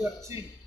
是。